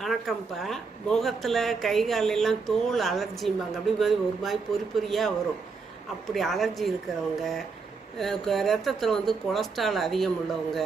வணக்கம்ப்பா. முகத்தில் கை காலெல்லாம் தோல் அலர்ஜிம்பாங்க. அப்படி மாதிரி ஒரு மாதிரி பொறி பொறியாக வரும். அப்படி அலர்ஜி இருக்கிறவங்க ரத்தத்தில் வந்து கொலஸ்ட்ரால் அதிகம் உள்ளவங்க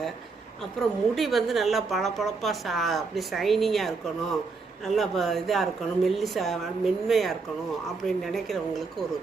அப்புறம் முடி வந்து நல்லா பளபளப்பாக சா அப்படி ஷைனிங்காக இருக்கணும் நல்லா இதாக இருக்கணும் மெல்லிசா மென்மையாக இருக்கணும் அப்படின்னு நினைக்கிறவங்களுக்கு ஒரு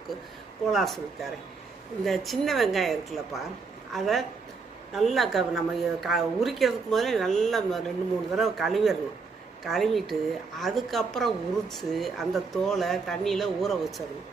கோலா சொல்லித்தரேன் தரேன். இந்த சின்ன வெங்காயம் இருக்குல்லப்பா. அதை நல்லா க நம்ம க உரிக்கிறதுக்கு முதல்ல நல்லா ரெண்டு மூணு தடவை கழுவிடணும். கழுவிட்டு அதுக்கப்புறம் உரித்து அந்த தோலை தண்ணியில் ஊற வச்சிடணும்.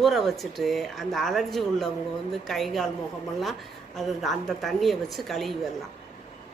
ஊற வச்சுட்டு அந்த அலர்ஜி உள்ளவங்க வந்து கை கால் முகமெல்லாம் அது அந்த தண்ணியை வச்சு கழுவி வரலாம்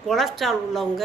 கொலஸ்ட்ரால் உள்ளவங்க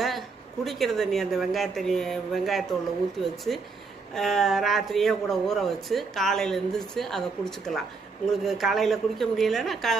குடிக்கிற தண்ணி அந்த வெங்காய தண்ணி வெங்காயத்தோலில் ஊற்றி வச்சு ராத்திரியே கூட ஊற வச்சு காலையில் எழுந்திரிச்சு அதை குடிச்சுக்கலாம். உங்களுக்கு காலையில் குடிக்க முடியலைன்னா கா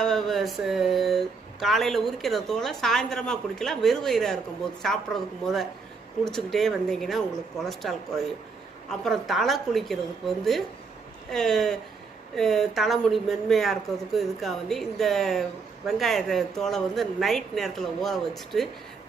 காலையில் உரிக்கிற தோலை சாயந்தரமாக குடிக்கலாம். வெறும் வயிறாக இருக்கும்போது சாப்பிட்றதுக்கு முத குடிச்சுக்கிட்டே வந்தீங்கன்னா உங்களுக்கு கொலஸ்ட்ரால் குறையும். அப்புறம் தலை குளிக்கிறதுக்கு வந்து தலைமுடி மென்மையாக இருக்கிறதுக்கும் இதுக்காக வந்து இந்த வெங்காயத்தை தோலை வந்து நைட் நேரத்தில் ஊற வச்சுட்டு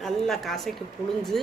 நல்லா கசைக்கு புழிஞ்சு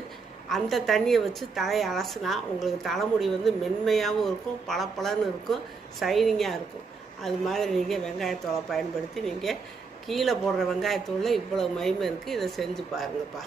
அந்த தண்ணியை வச்சு தலையை அலசுனா உங்களுக்கு தலைமுடி வந்து மென்மையாகவும் இருக்கும் பளபளன்னு இருக்கும் ஷைனிங்காக இருக்கும். அது மாதிரி நீங்கள் வெங்காயத்தோலை பயன்படுத்தி நீங்கள் கீழே போடுற வெங்காயத்தூளில் இவ்வளோ மகிமை இருக்குது இதை செஞ்சு பாருங்கப்பா.